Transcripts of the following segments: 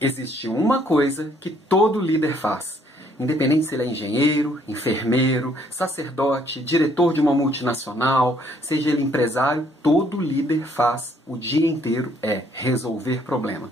Existe uma coisa que todo líder faz. Independente se ele é engenheiro, enfermeiro, sacerdote, diretor de uma multinacional, seja ele empresário, todo líder faz o dia inteiro é resolver problema.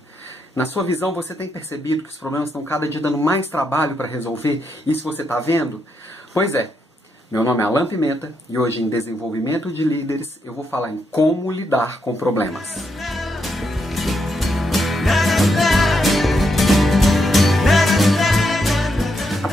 Na sua visão, você tem percebido que os problemas estão cada dia dando mais trabalho para resolver? Isso você está vendo? Pois é. Meu nome é Alan Pimenta e hoje em Desenvolvimento de Líderes eu vou falar em como lidar com problemas.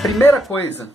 Primeira coisa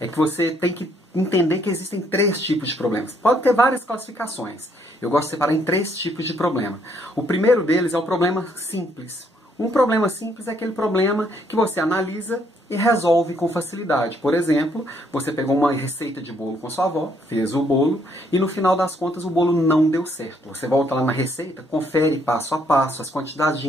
é que você tem que entender que existem três tipos de problemas. Pode ter várias classificações. Eu gosto de separar em três tipos de problema. O primeiro deles é o problema simples. Um problema simples é aquele problema que você analisa e resolve com facilidade. Por exemplo, você pegou uma receita de bolo com sua avó, fez o bolo e no final das contas o bolo não deu certo. Você volta lá na receita, confere passo a passo as quantidades de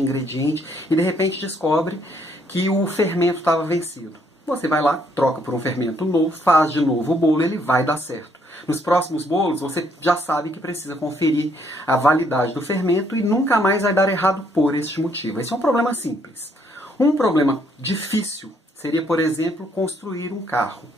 ingredientes e de repente descobre que o fermento estava vencido. Você vai lá, troca por um fermento novo, faz de novo o bolo, ele vai dar certo. Nos próximos bolos, você já sabe que precisa conferir a validade do fermento e nunca mais vai dar errado por este motivo. Esse é um problema simples. Um problema difícil seria, por exemplo, construir um carro.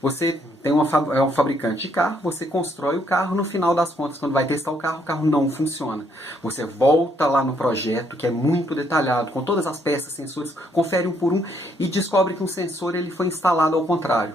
Você tem uma, é um fabricante de carro, você constrói o carro, no final das contas, quando vai testar o carro, o carro não funciona. Você volta lá no projeto, que é muito detalhado, com todas as peças, sensores, confere um por um e descobre que um sensor ele foi instalado ao contrário.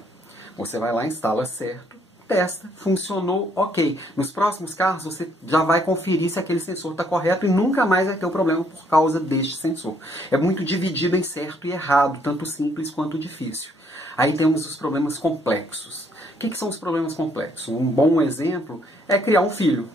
Você vai lá, instala certo, testa, funcionou, ok. Nos próximos carros você já vai conferir se aquele sensor está correto e nunca mais vai ter o problema por causa deste sensor. É muito dividido em certo e errado, tanto simples quanto difícil. Aí temos os problemas complexos. O que, que são os problemas complexos? Um bom exemplo é criar um filho.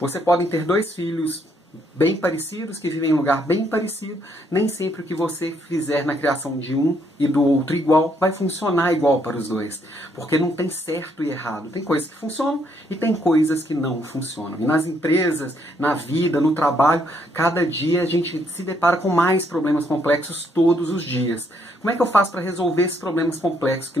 Você pode ter dois filhos bem parecidos, que vivem em um lugar bem parecido, nem sempre o que você fizer na criação de um e do outro igual vai funcionar igual para os dois. Porque não tem certo e errado. Tem coisas que funcionam e tem coisas que não funcionam. E nas empresas, na vida, no trabalho, cada dia a gente se depara com mais problemas complexos todos os dias. Como é que eu faço para resolver esses problemas complexos que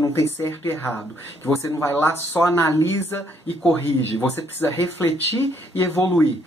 não tem certo e errado? Que você não vai lá só analisa e corrige. Você precisa refletir e evoluir.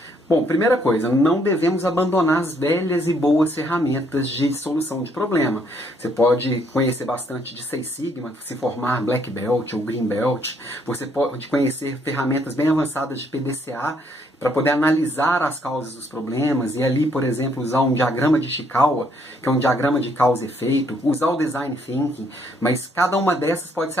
Bom, primeira coisa, não devemos abandonar as velhas e boas ferramentas de solução de problema. Você pode conhecer bastante de Seis Sigma, se formar Black Belt ou Green Belt. Você pode conhecer ferramentas bem avançadas de PDCA para poder analisar as causas dos problemas e ali, por exemplo, usar um diagrama de Chikawa, que é um diagrama de causa e efeito, usar o design thinking, mas cada uma dessas pode ser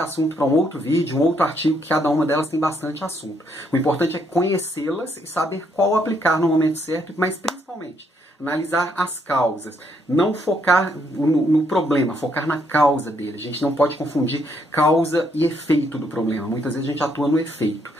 assunto para um outro vídeo, um outro artigo, que cada uma delas tem bastante assunto. O importante é conhecê-las e saber qual aplicar no momento certo, mas principalmente analisar as causas, não focar no, no, problema, focar na causa dele. A gente não pode confundir causa e efeito do problema. Muitas vezes a gente atua no efeito.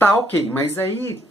Tá, ok, mas aí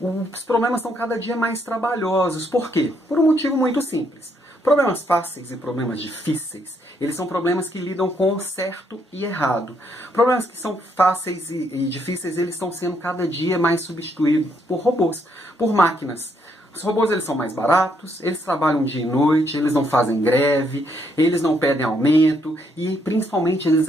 os problemas estão cada dia mais trabalhosos. Por quê? Por um motivo muito simples. Problemas fáceis e problemas difíceis, eles são problemas que lidam com certo e errado. Problemas que são fáceis e, e difíceis, eles estão sendo cada dia mais substituídos por robôs, por máquinas. Os robôs eles são mais baratos, eles trabalham dia e noite, eles não fazem greve, eles não pedem aumento e principalmente eles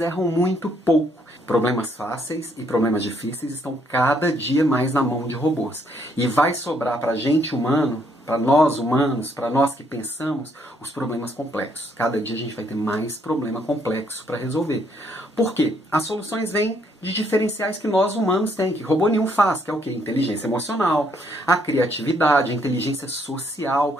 erram muito pouco. Problemas fáceis e problemas difíceis estão cada dia mais na mão de robôs. E vai sobrar para a gente humano, para nós humanos, para nós que pensamos, os problemas complexos. Cada dia a gente vai ter mais problema complexo para resolver. Por quê? As soluções vêm de diferenciais que nós humanos temos, que robô nenhum faz, que é o quê? Inteligência emocional, a criatividade, a inteligência social,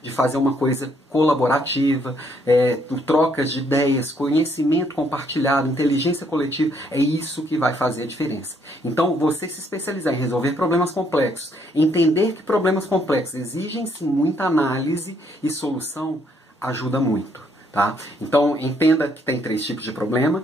de fazer uma coisa colaborativa, é, trocas de ideias, conhecimento compartilhado, inteligência coletiva, é isso que vai fazer a diferença. Então, você se especializar em resolver problemas complexos, entender que problemas complexos exigem sim muita análise e solução, ajuda muito. Tá? Então, entenda que tem três tipos de problema.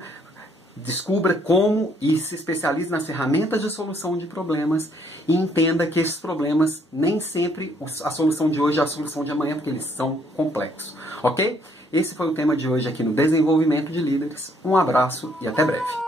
Descubra como e se especialize nas ferramentas de solução de problemas e entenda que esses problemas nem sempre a solução de hoje é a solução de amanhã, porque eles são complexos. Ok? Esse foi o tema de hoje aqui no Desenvolvimento de Líderes. Um abraço e até breve.